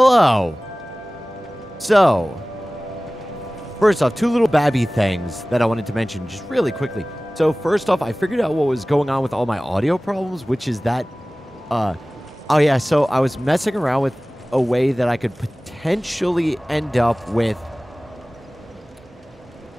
Hello. So, first off, two little babby things that I wanted to mention just really quickly. So, first off, I figured out what was going on with all my audio problems, which is that, uh, oh yeah, so I was messing around with a way that I could potentially end up with,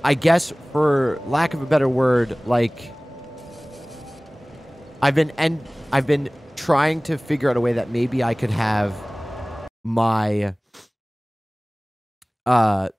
I guess, for lack of a better word, like, I've been and I've been trying to figure out a way that maybe I could have my uh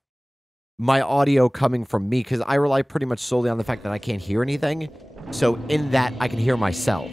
my audio coming from me because I rely pretty much solely on the fact that I can't hear anything. So in that I can hear myself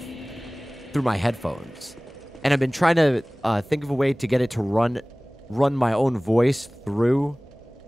through my headphones. And I've been trying to uh, think of a way to get it to run run my own voice through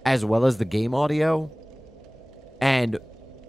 as well as the game audio. And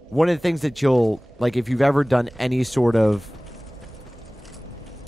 one of the things that you'll like if you've ever done any sort of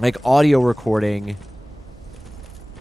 like audio recording,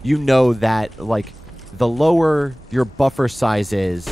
you know that like the lower your buffer size is,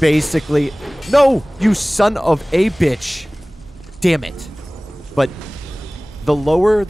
basically, no, you son of a bitch, damn it. But the lower,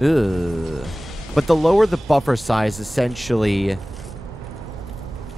ugh, but the lower the buffer size, essentially,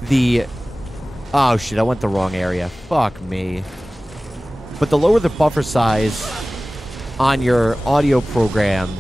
the, oh shit, I went the wrong area. Fuck me. But the lower the buffer size, on your audio program,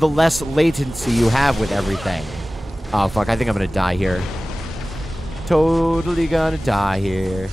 the less latency you have with everything. Oh, fuck. I think I'm going to die here. Totally going to die here.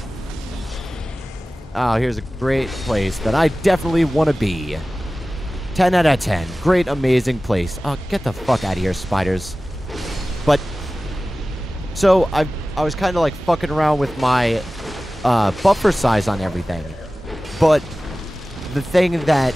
Oh, here's a great place that I definitely want to be. 10 out of 10. Great, amazing place. Oh, get the fuck out of here, spiders. But, so, I, I was kind of like fucking around with my uh, buffer size on everything. But the thing that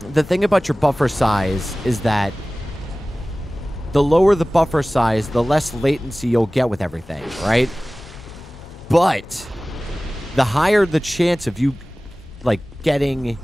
the thing about your buffer size is that the lower the buffer size, the less latency you'll get with everything, right? But the higher the chance of you like getting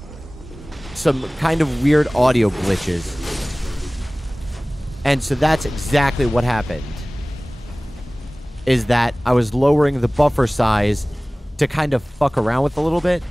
some kind of weird audio glitches. And so that's exactly what happened. Is that I was lowering the buffer size to kind of fuck around with a little bit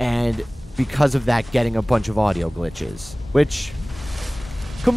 and because of that getting a bunch of audio glitches. Which,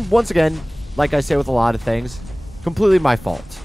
once again, like I say with a lot of things, completely my fault.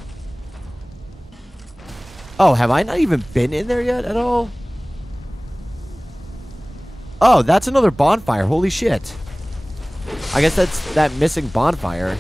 Oh, have I not even been in there yet at all? Oh, that's another bonfire. Holy shit. I guess that's that missing bonfire.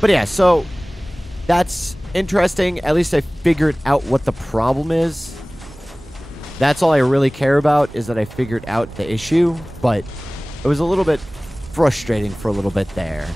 But yeah, so that's interesting. At least I figured out what the problem is. That's all I really care about is that I figured out the issue, but it was a little bit frustrating for a little bit there.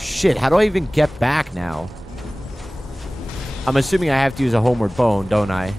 Shit, how do I even get back now? I'm assuming I have to use a homeward bone, don't I?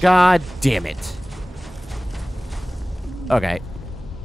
God damn it. Okay.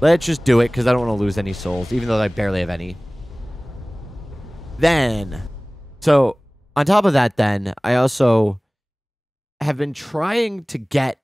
Let's just do it, because I don't want to lose any souls, even though I barely have any. Then, so, on top of that then, I also have been trying to get...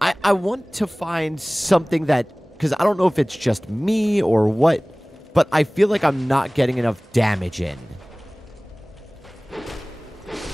I, I want to find something that... Because I don't know if it's just me or what, but I feel like I'm not getting enough damage in.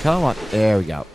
Come on. There we go.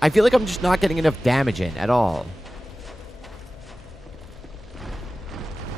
I feel like I'm just not getting enough damage in at all.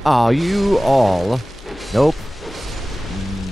Oh, you all. Nope.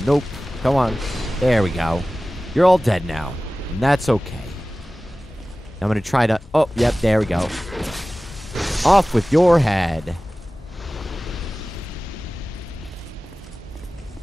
Nope. Come on. There we go. You're all dead now. And that's okay. I'm going to try to... Oh, yep, there we go. Off with your head.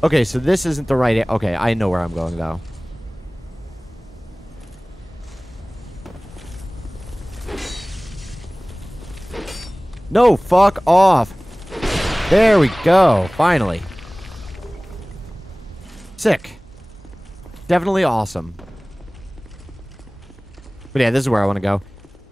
Okay, so this isn't the right... Okay, I know where I'm going, though. No, fuck off. There we go. Finally. Sick. Definitely awesome. But yeah, this is where I want to go.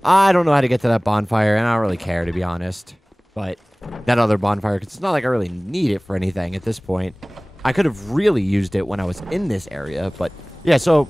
I don't know how to get to that bonfire, and I don't really care, to be honest. But that other bonfire, because it's not like I really need it for anything at this point. I could have really used it when I was in this area, but yeah, so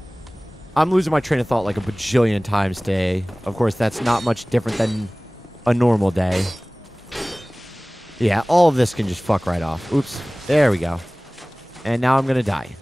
I'm losing my train of thought like a bajillion times today. Of course, that's not much different than a normal day. Yeah, all of this can just fuck right off. Oops. There we go. And now I'm going to die.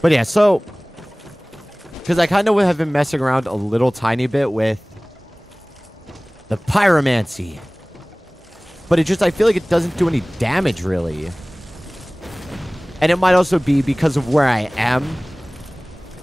But yeah, so... Because I kind of have been messing around a little tiny bit with the pyromancy. But it just, I feel like it doesn't do any damage, really. And it might also be because of where I am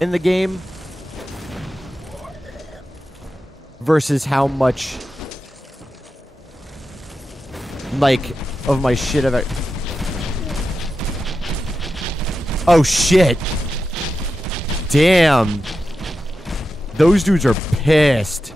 in the game. Versus how much like, of my shit I've... Oh, shit. Damn. Those dudes are pissed.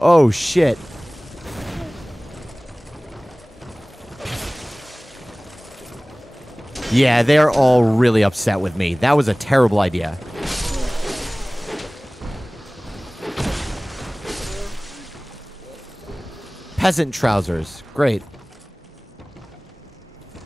Oh, shit. Yeah, they're all really upset with me. That was a terrible idea. Peasant trousers. Great.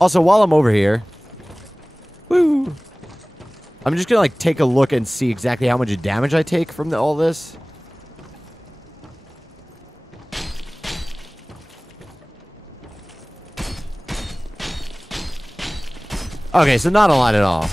Also, while I'm over here... Woo! I'm just gonna, like, take a look and see exactly how much damage I take from the, all this. Okay, so not a lot at all.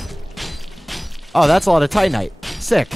Oh, that's a lot of Titanite. Sick.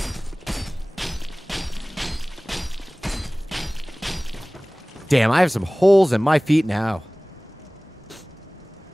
Damn, I have some holes in my feet now.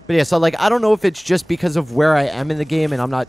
But yeah, so like, I don't know if it's just because of where I am in the game and I'm not,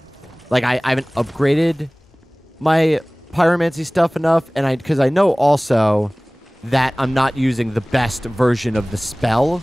like, I, I haven't upgraded my pyromancy stuff enough. And I, because I know also that I'm not using the best version of the spell.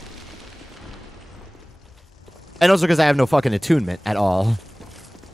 And also because I have no fucking attunement at all.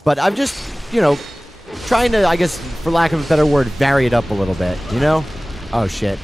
But I'm just, you know, trying to, I guess, for lack of a better word, vary it up a little bit, you know? Oh, shit.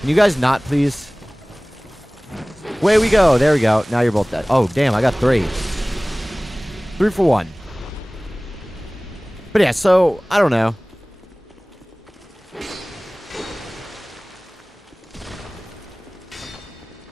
Can you guys not, please? Way we go. There we go. Now you're both dead. Oh, damn. I got three. Three for one. But yeah, so, I don't know.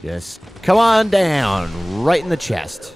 Just come on down. Right in the chest.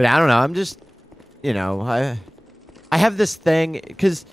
But I don't know. I'm just, you know, I, I have this thing because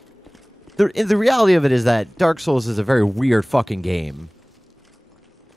the the reality of it is that Dark Souls is a very weird fucking game.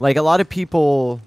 Like a lot of people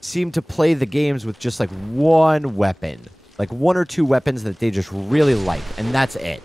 seem to play the games with just like one weapon, like one or two weapons that they just really like, and that's it.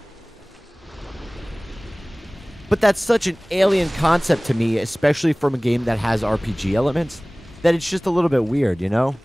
But that's such an alien concept to me, especially from a game that has RPG elements, that it's just a little bit weird, you know?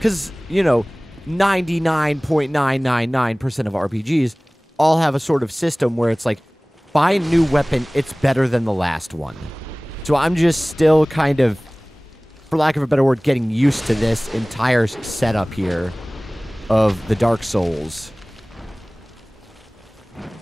Because, you know, 99.999% of RPGs all have a sort of system where it's like, buy a new weapon, it's better than the last one. So I'm just still kind of, for lack of a better word, getting used to this entire setup here of the Dark Souls.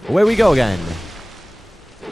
Away we go again.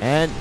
And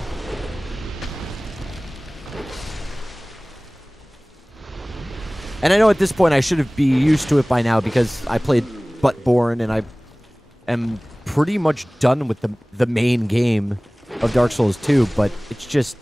And I know at this point I should have be used to it by now because I played Bloodborne and I am pretty much done with the the main game of Dark Souls 2, but it's just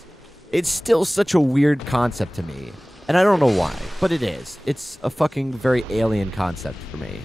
it's still such a weird concept to me. And I don't know why, but it is. It's a fucking very alien concept for me.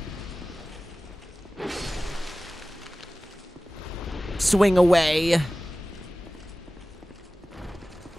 Swing away.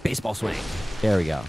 Baseball swing. There we go.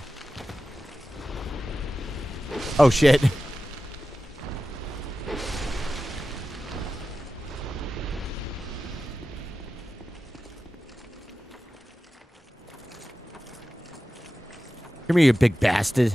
Oh, shit. Come here, you big bastard.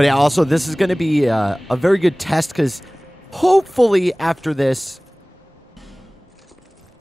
But also, this is going to be uh, a very good test because hopefully after this...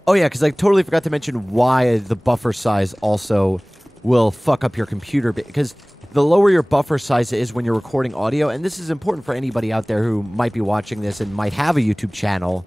Oh, yeah, because I totally forgot to mention why the buffer size also will fuck up your computer. Because the lower your buffer size is when you're recording audio, and this is important for anybody out there who might be watching this and might have a YouTube channel,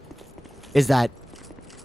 is that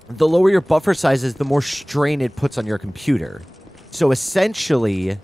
the lower your buffer size is, the more strain it puts on your computer. So essentially,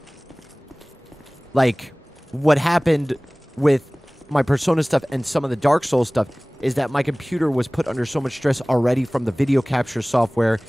like, what happened with my Persona stuff and some of the Dark Souls stuff is that my computer was put under so much stress already from the video capture software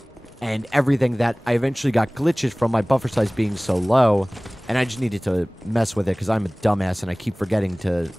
and everything that I eventually got glitches from my buffer size being so low. And I just needed to mess with it because I'm a dumbass and I keep forgetting to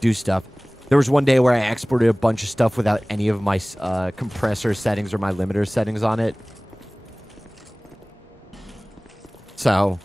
do stuff. There was one day where I exported a bunch of stuff without any of my uh, compressor settings or my limiter settings on it. So,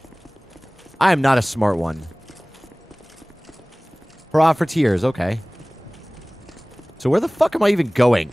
I am not a smart one. Tears, okay. So where the fuck am I even going?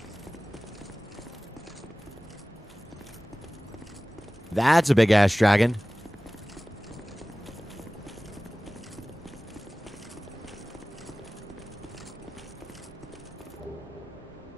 That's a big-ass dragon.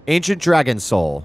Ancient Dragon Soul.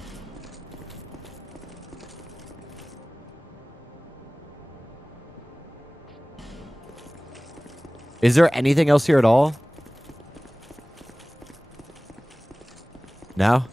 Is there anything else here at all? No?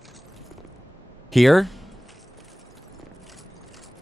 Here?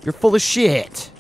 You're full of shit.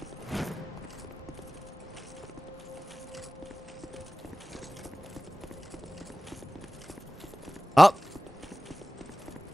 Up.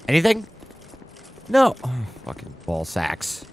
Anything? No. Oh, fucking ball sacks.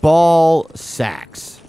Ball sacks.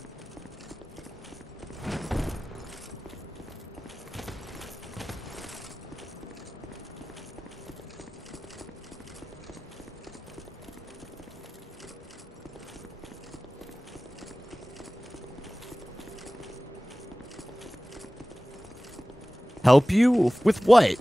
Help you? With what?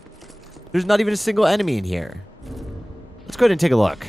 There's not even a single enemy in here. Let's go ahead and take a look.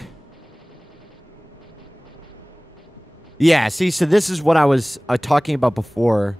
Yeah, see, so this is what I was uh, talking about before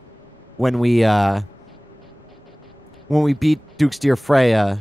when we, uh, when we beat Duke's Dear Freja.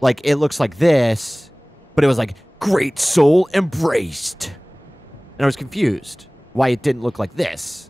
Like, it looks like this, but it was like, Great Soul Embraced. And I was confused why it didn't look like this.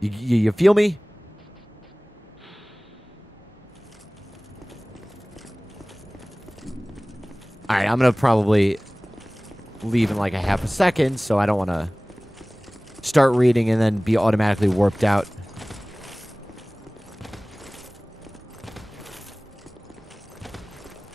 You, you, you feel me? Alright, I'm to probably leave in like a half a second, so I don't want to start reading and then be automatically warped out.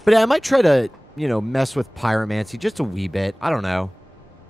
But I might try to, you know, mess with pyromancy just a wee bit. I don't know.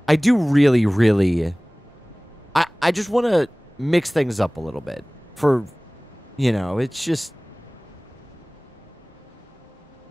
I do really, really... I, I just want to mix things up a little bit. For, you know, it's just.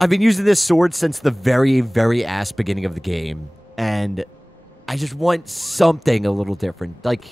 I've been using this sword since the very, very ass beginning of the game. And I just want something a little different. Like,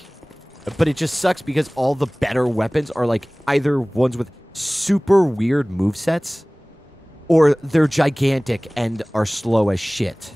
but it just sucks because all the better weapons are like either ones with super weird move sets or they're gigantic and are slow as shit.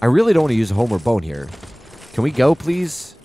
I really don't want to use a Homeward Bone here. Can we go, please?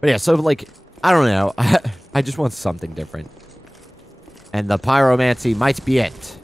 But yeah, so like, I don't know. I just want something different. And the pyromancy might be it.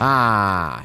Ah.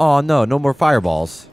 Oh no, no more fireballs.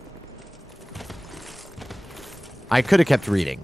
I could have kept reading.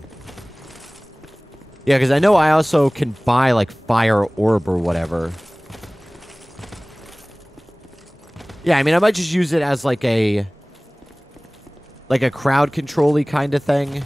Yeah, because I know I also can buy, like, fire orb or whatever. Yeah, I mean, I might just use it as, like, a like a crowd control kind of thing.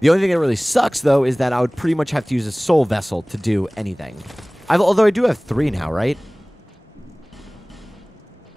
The only thing that really sucks, though, is that I would pretty much have to use a soul vessel to do anything. I've, although I do have three now, right?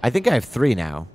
I think I have three now.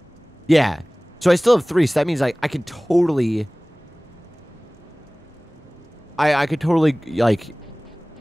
Yeah. So I still have three, so that means I, I can totally... I, I could totally, like,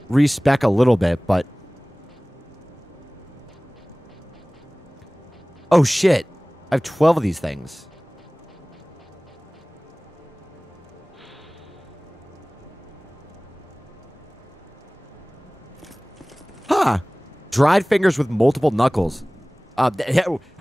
respec a little bit, but... Oh, shit. I have 12 of these things. Dried fingers with multiple knuckles. Uh,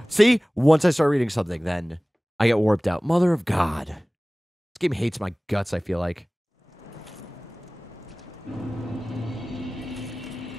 see? Once I start reading something, then I get warped out. Mother of God. This game hates my guts, I feel like.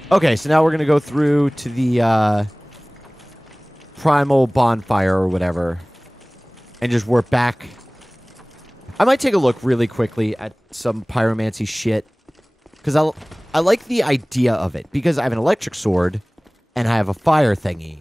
Okay, so now we're going to go through to the uh, primal bonfire or whatever. And just warp back. I might take a look really quickly at some pyromancy shit Because I, I like the idea of it. Because I have an electric sword and I have a fire thingy.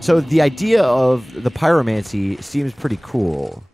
So the idea of the pyromancy seems pretty cool.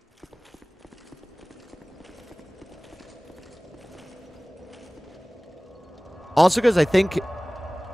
Also, because I think,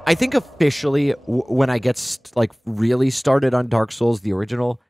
I think officially when I get like really started on Dark Souls, the original,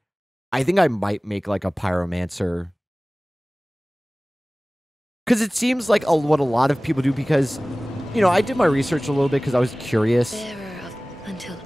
I think I might make like a pyromancer. Because it seems like a, what a lot of people do. Because, you know, I did my research a little bit because I was curious. Until.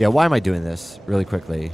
Yeah, why am I doing this really quickly?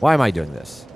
Why am I doing this?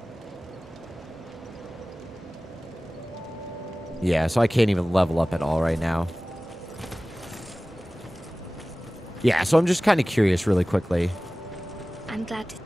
Yeah, so I can't even level up at all right now. Yeah, so I'm just kind of curious really quickly. I'm glad to...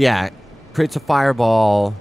Yeah, creates a fireball.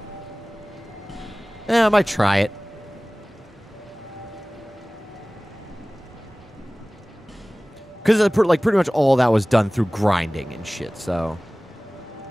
Eh, I might try it. Because like pretty much all that was done through grinding and shit. So,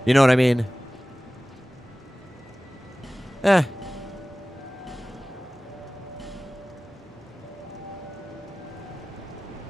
you know what I mean? Eh.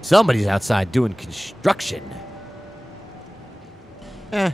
Somebody's outside doing construction. Eh.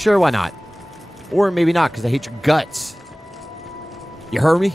Sure, why not? Or maybe not, because I hate your guts. You heard me?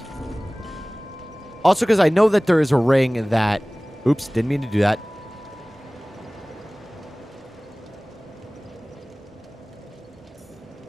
Also, because I know that there is a ring that... Oops, didn't mean to do that.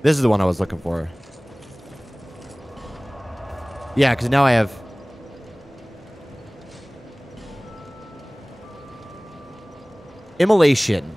This is the one I was looking for. Yeah, because now I have... Immolation.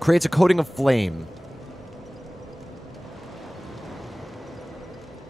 Creates a coating of flame.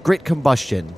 Great combustion.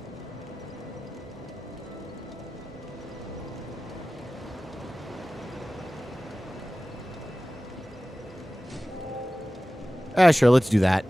Ah, sure, let's do that.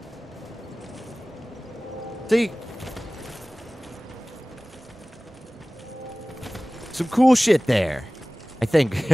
See? Some cool shit there. I think.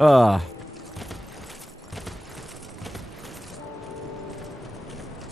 uh...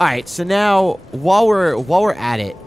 All right, so now while we're while we're at it,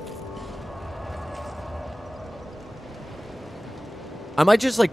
I might just like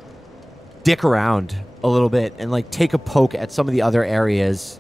dick around a little bit and like take a poke at some of the other areas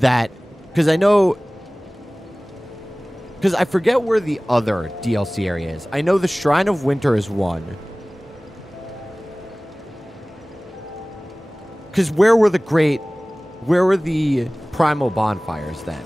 that because I know because I forget where the other DLC area is. I know the Shrine of Winter is one. Because where were the great, where were the primal bonfires then?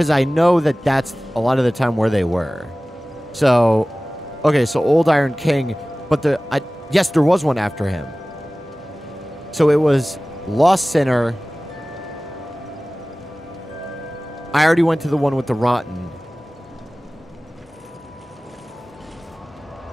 Because I know that that's a lot of the time where they were. So, okay, so Old Iron King, but the, I, yes, there was one after him. So it was Lost Sinner. I already went to the one with the Rotten.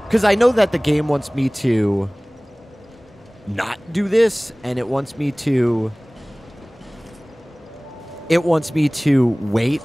Because I know that the game wants me to not do this, and it wants me to it wants me to wait.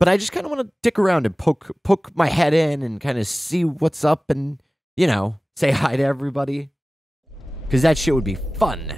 But I just kind of want to dick around and poke poke my head in and kind of see what's up and, you know, say hi to everybody. Because that shit would be fun.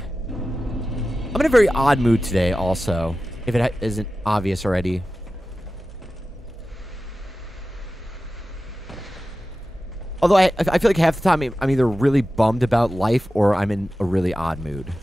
I'm in a very odd mood today also, if it isn't obvious already. Although I, I feel like half the time I'm either really bummed about life or I'm in a really odd mood.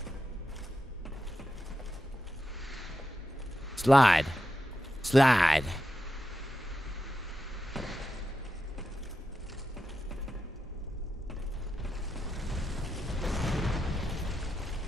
Slide. Slide.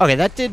Okay, that did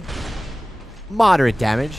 moderate damage.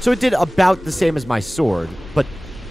So it did about the same as my sword, but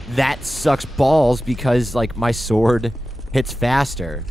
that sucks balls because, like, my sword hits faster.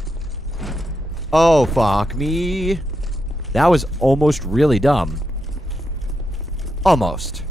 Oh, fuck me. That was almost really dumb. Almost.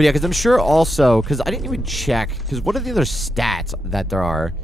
But yeah, because I'm sure also, because I didn't even check, because what are the other stats that there are?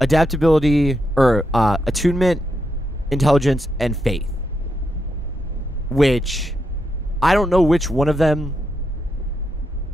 adaptability or uh, attunement, intelligence, and faith. Which I don't know which one of them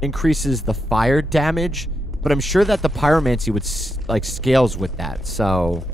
increases the fire damage, but I'm sure that the pyromancy would like scales with that. So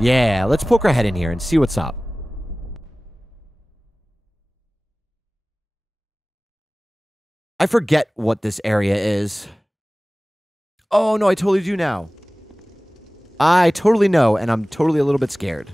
Yeah, let's poke our head in here and see what's up. I forget what this area is. Oh, no, I totally do now. I totally know, and I'm totally a little bit scared.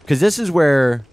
Because this is where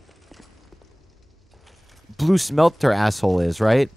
Blue Smelter asshole is, right?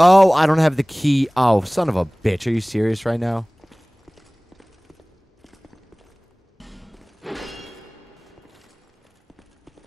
Oh, I don't have the key. Oh, son of a bitch. Are you serious right now?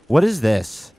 What is this?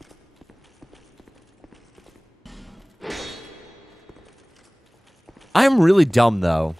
I'm really dumb, though.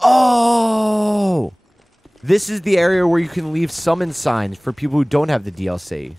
Oh! This is the area where you can leave summon signs for people who don't have the DLC.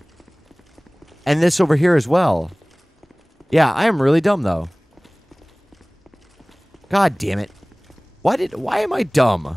And this over here as well. Yeah, I am really dumb, though. God damn it. Why did why am I dumb?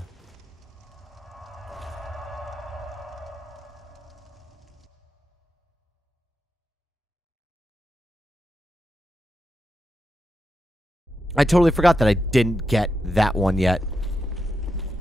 I totally forgot that I didn't get that one yet.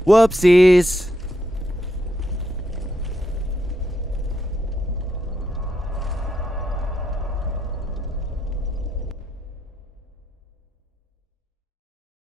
Whoopsies.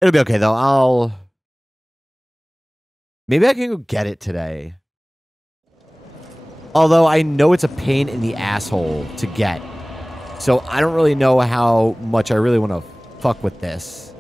It'll be okay, though. I'll... Maybe I can go get it today. Although I know it's a pain in the asshole to get. So I don't really know how much I really want to fuck with this.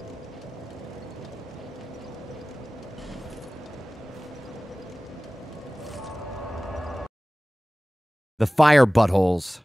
The fire buttholes.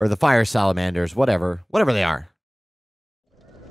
Or the fire salamanders, whatever. Whatever they are.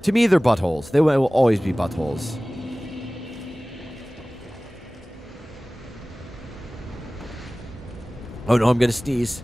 To me, they're buttholes. They will always be buttholes. Oh no, I'm gonna sneeze.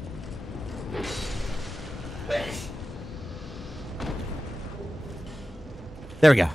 There we go.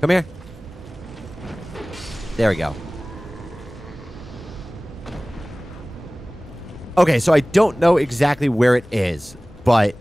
Come here. There we go. Okay, so I don't know exactly where it is, but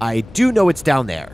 I do know it's down there.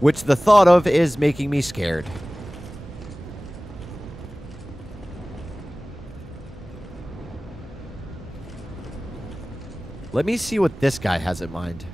Which the thought of is making me scared. Let me see what this guy has in mind.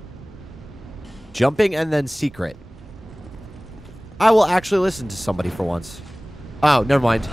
Jumping and then secret. I will actually listen to somebody for once. Oh, never mind.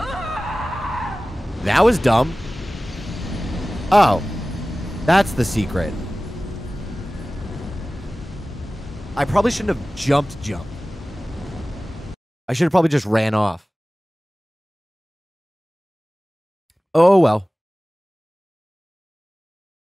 That was dumb. Oh. That's the secret. I probably shouldn't have jumped jump. I should have probably just ran off. Oh, well.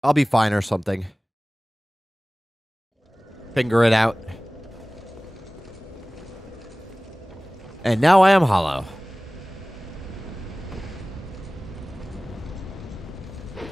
I'll be fine or something. Finger it out. And now I am hollow.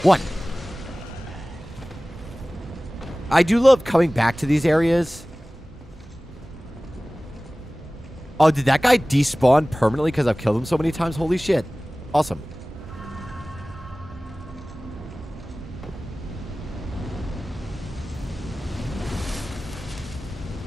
What? I do love coming back to these areas. Oh, did that guy despawn permanently because I've killed him so many times? Holy shit. Awesome.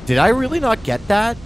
Did I really not get that?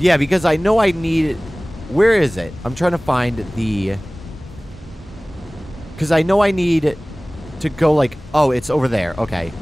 Yeah, because I know I need... Where is it? I'm trying to find the... Because I know I need to go like... Oh, it's over there. Okay.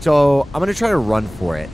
So, I'm going to try to run for it.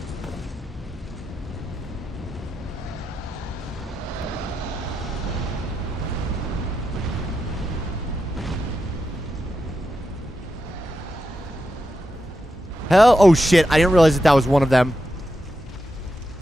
Hell, oh shit, I didn't realize that that was one of them.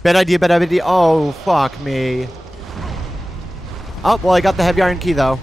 Bad idea, bad idea. Oh, fuck me. Oh, well, I got the heavy iron key, though.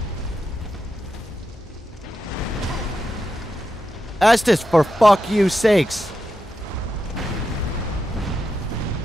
Estus, for fuck you sakes.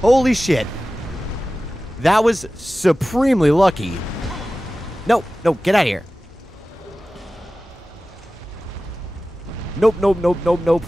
Holy shit. That was supremely lucky. No, no, get out of here. Nope, nope, nope, nope, nope.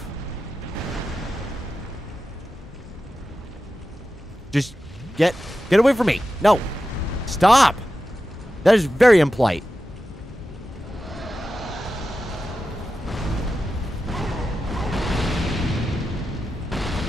Just get get away from me. No. Stop. That is very impolite.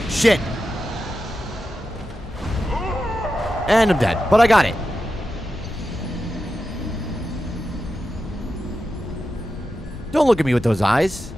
Shit. And I'm dead, but I got it. Don't look at me with those eyes.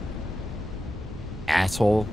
Asshole.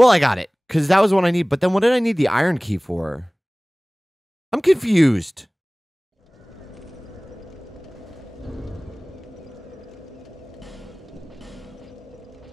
Well, I got it. Because that was what I need. But then what did I need the iron key for? I'm confused.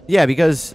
Yeah, because...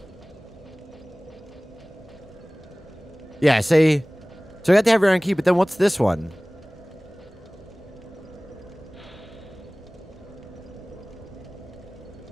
Yeah, I say... So I got to have the heavy iron key, but then what's this one?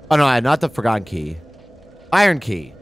Oh, no, not the Forgotten Key. Iron Key.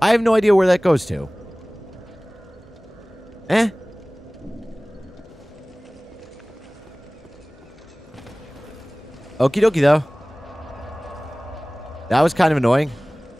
I have no idea where that goes to. Eh? Okie dokie, though. That was kind of annoying.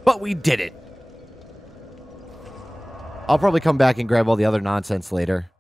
But we did it. I'll probably come back and grab all the other nonsense later.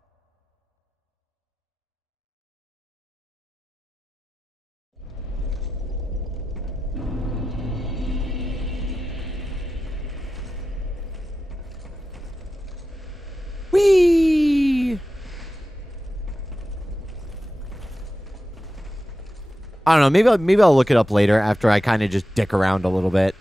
Don't know. Maybe I'll, maybe I'll look it up later after I kind of just dick around a little bit.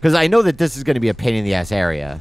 Because I know that this is going to be a pain in the ass area.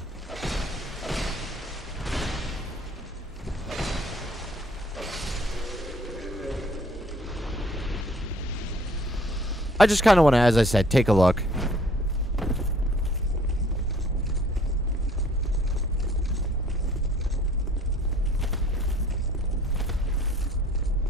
I just kind of want to, as I said, take a look.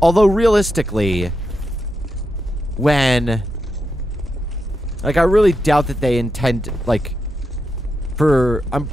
Although realistically, when like I really doubt that they intend like for I'm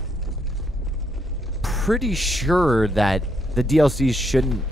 pretty sure that the DLCs shouldn't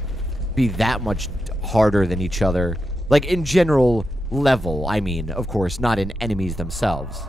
be that much harder than each other. Like in general level, I mean, of course, not in enemies themselves.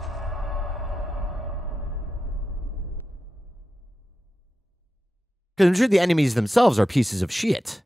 Because I'm sure the enemies themselves are pieces of shit.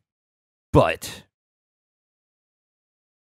But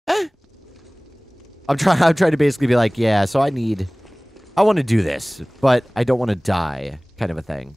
eh. I'm trying I'm trying to basically be like, yeah, so I need I want to do this, but I don't want to die, kind of a thing.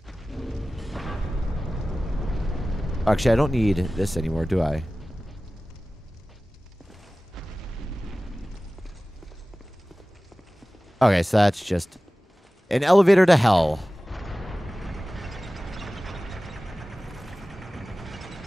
Actually, I don't need this anymore, do I? Okay, so that's just an elevator to hell.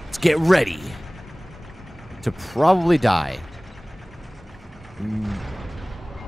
Let's get ready to probably die.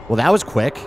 Well, that was quick.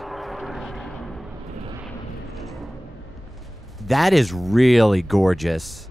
That is really gorgeous.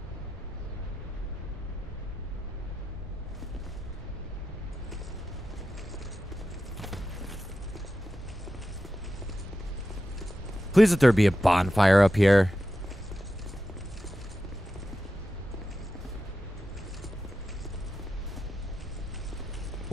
Please let there be a bonfire up here.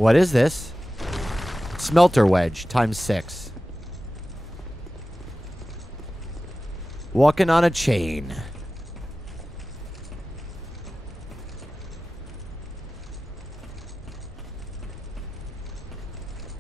What is this? Smelter wedge, times six. Walking on a chain.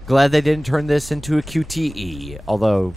Glad they didn't turn this into a QTE, although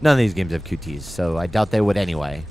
none of these games have QTs, so I doubt they would anyway.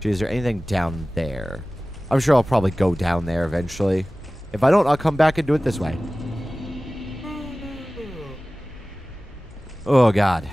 Gee, is there anything down there? I'm sure I'll probably go down there eventually. If I don't, I'll come back and do it this way. Oh, God.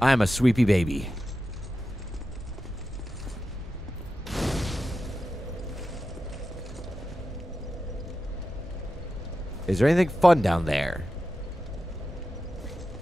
I am a sweepy baby. Is there anything fun down there?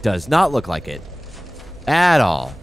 Does not look like it. At all.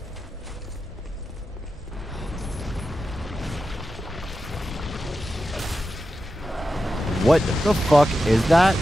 What the fuck is that?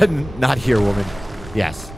Not here, woman. Yes.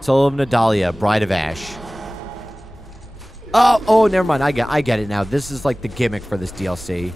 Soul of Nadalia, Bride of Ash. Oh, oh, never mind. I get, I get it now. This is like the gimmick for this DLC.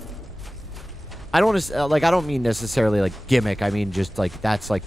I don't want to, uh, like, I don't mean necessarily like gimmick. I mean just like that's like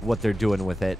what they're doing with it.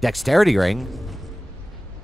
Dexterity ring.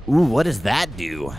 Ooh, what does that do?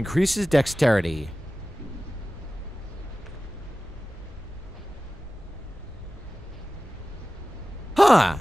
Increases dexterity. Huh.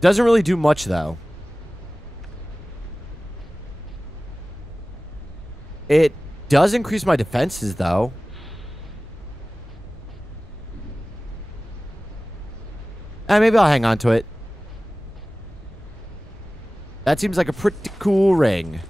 Doesn't really do much, though. It does increase my defenses, though. Uh, maybe I'll hang on to it. That seems like a pretty cool ring.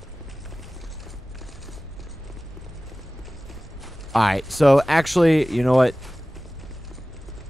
Alright, so actually, you know what?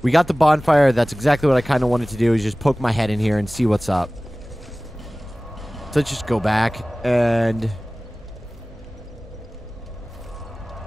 We got the bonfire. That's exactly what I kind of wanted to do, is just poke my head in here and see what's up. So let's just go back and...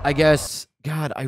I guess, God, I...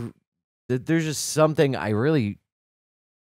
There's just something I really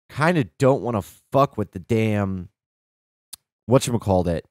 kind of don't want to fuck with the damn what you called it.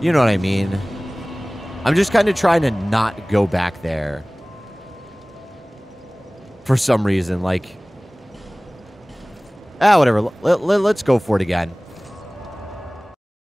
You know what I mean? I'm just kind of trying to not go back there. For some reason, like... Ah, whatever. Let, let, let's go for it again.